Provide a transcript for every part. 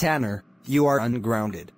Tanner, you are ungrounded.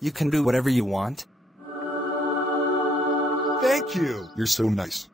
You can do whatever you want. Thank you. You're so nice.